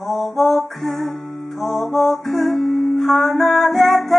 遠く遠く離れて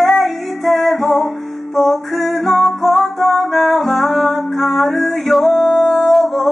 いても僕のことがわかるよ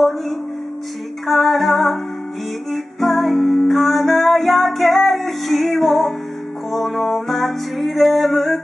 うに力いっぱい輝ける日をこの街で迎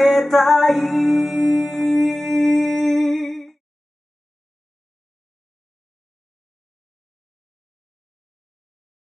えたい。